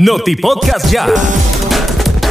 Noti Podcast Ya.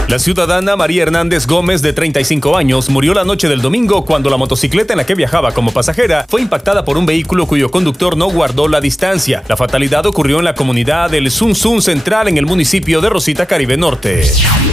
La ciudadana María Hernández Gómez, de 35 años, murió la noche del domingo cuando la motocicleta en la que viajaba como pasajera fue impactada por un vehículo cuyo conductor no guardó la distancia. La fatalidad ocurrió en la comunidad del Sun Sun Central en el municipio de Rosita, Caribe Norte.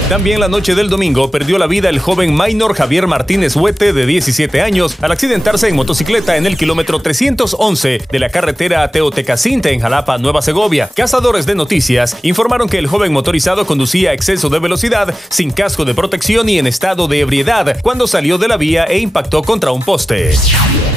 También la noche del domingo perdió la vida el joven minor Javier Martínez Huete, de 17 años, al accidentarse en motocicleta en el kilómetro 311 de la carretera Teotecacinte en Jalapa, Nueva Segovia. Cazadores de noticias informaron que el joven motorizado conducía a exceso de velocidad sin casco de protección y en estado de ebriedad cuando salió de la vía e impactó contra un poste.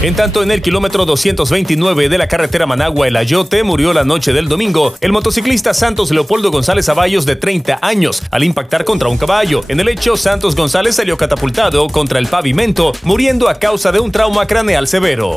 En tanto, en el kilómetro 229 de la carretera Managua-El Ayote murió la noche del domingo el motociclista Santos Leopoldo González Avallos de 30 años al impactar contra un caballo. En el hecho, Santos González salió catapultado contra el pavimento, muriendo a causa de un trauma craneal severo.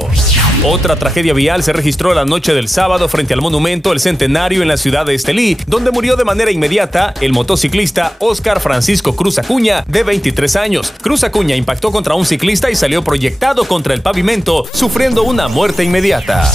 Otra tragedia vial se registró la noche del sábado frente al monumento El Centenario en la ciudad de Estelí, donde murió de manera inmediata el motociclista Oscar Francisco Cruz Acuña, de 23 años. Cruz Acuña impactó contra un ciclista y salió proyectado contra el pavimento, sufriendo una muerte inmediata.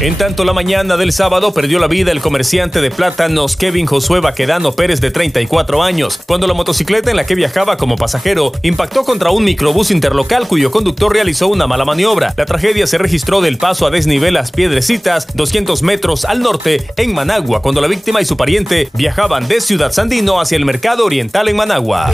En tanto, la mañana del sábado perdió la vida el comerciante de plátanos Kevin Josué Baquedano Pérez, de 34 años, cuando la motocicleta en la que viajaba como pasajero impactó contra un microbús interlocal cuyo conductor realizó una mala maniobra. La tragedia se registró del paso a desnivel Las Piedrecitas, 200 metros al norte, en Managua, cuando la víctima y su pariente viajaban de Ciudad Sandino hacia el mercado oriental en Managua.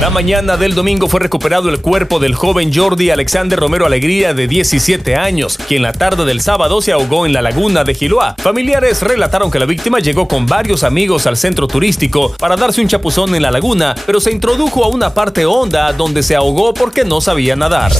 La mañana del domingo fue recuperado el cuerpo del joven Jordi Alexander Romero Alegría, de 17 años, quien la tarde del sábado se ahogó en la laguna de Giloá. Familiares relataron que la víctima llegó con varios amigos al centro turístico para darse un chapuzón en la laguna, pero se introdujo a una parte honda donde se ahogó porque no sabía nadar.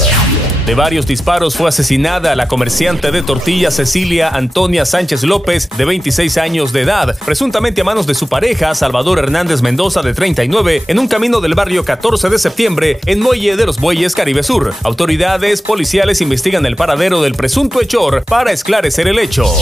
De varios disparos fue asesinada la comerciante de tortillas Cecilia Antonia Sánchez López, de 26 años de edad, presuntamente a manos de su pareja Salvador Hernández Mendoza, de 39, en un camino del barrio 14 de septiembre, en Muelle de los Bueyes, Caribe Sur. Autoridades policiales investigan el paradero del presunto hechor para esclarecer el hecho.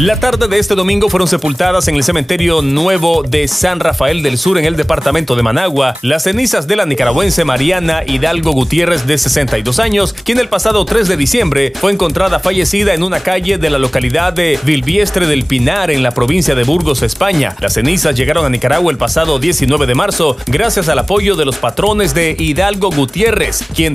La tarde de este domingo fueron sepultadas en el cementerio nuevo de San Rafael del Sur, en el departamento de Managua, las cenizas de la nicaragüense Mariana Hidalgo Gutiérrez, de 62 años, quien el pasado 3 de diciembre fue encontrada fallecida en una calle de la localidad de Vilviestre del Pinar en la provincia de Burgos, España. Las cenizas llegaron a Nicaragua el pasado 19 de marzo gracias al apoyo de los patrones de Hidalgo Gutiérrez, quien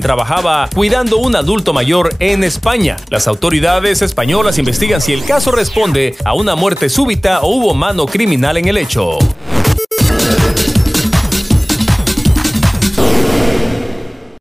trabajaba cuidando un adulto mayor en España. Las autoridades españolas investigan si el caso responde a una muerte súbita o hubo mano criminal en el hecho.